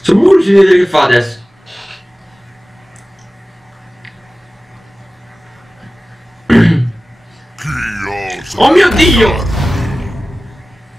Sono curioso di vedere che fa adesso. Oh mio dio!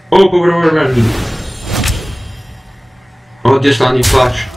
Oh povero Bernardino. Oddio stanno in faccia.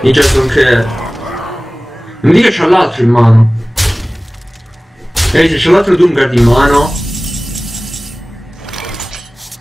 Mi certo che è. Non mi dica c'ha l'altro in mano. Ehi, se c'è l'altro Doomguard in mano.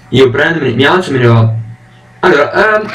Io prendo, mi, mi alzo e me ne vado. Allora, ehm...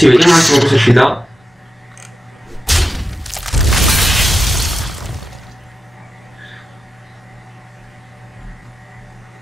Sì, vediamo un attimo cosa ci dà.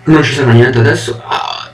Non ci sarà niente adesso. Ah.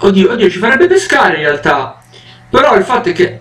Oddio, oddio, ci farebbe pescare in realtà. Però il fatto è che...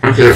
Ok.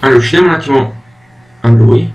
Allora, usciamo un attimo a lui.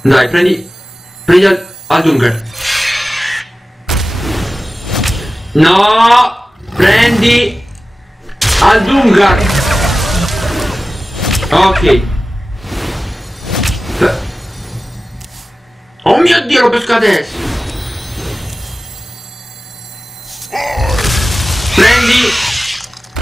Dai, prendi... Prendi al, al Dunker. No! Prendi al Dungar! Ok. Oh mio dio, lo pesco adesso! Prendi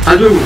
a 2 1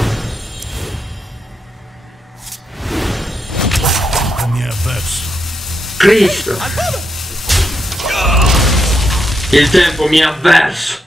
Mi ha perso. Cristo Il tempo mi ha avverso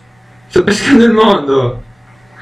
Sto pescando il mondo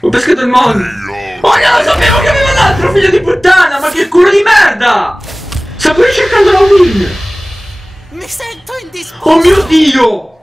Ho pescato il mondo Oh no, sapevo che aveva l'altro figlio di puttana Ma che culo di merda Sta pure cercando la win Mi sento indisposto. Oh mio dio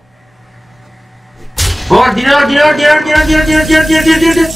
Ordine, ordine, ordine, ordine, ordine, ordine, ordine, ordine, ordine, ordine.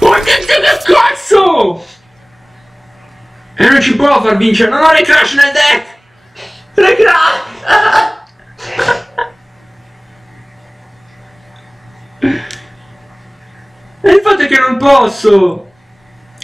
Oh mio dio, che cazzo! E non ci può far vincere, non ho le crash nel deck! Le crash! E il fatto è che non posso!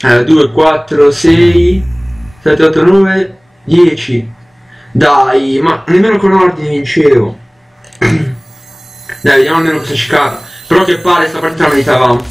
Allora, 2, 4, 6, 7, 8, 9, 10. Dai, ma nemmeno con ordine vincevo. Dai, vediamo almeno cosa ci cade. Però che pare sta partita la meritavamo.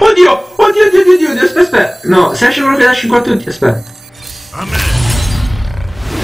oddio, oddio, oddio, oddio, oddio, aspetta, aspetta. No, se esce quello che da 50 tutti, aspetta.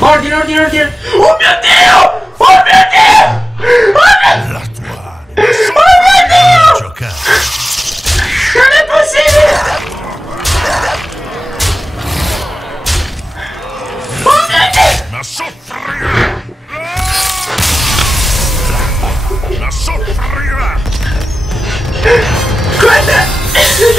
二丁二丁二丁，我没有。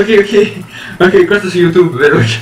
Oké, oké. Oké, ik was dus YouTube, werk.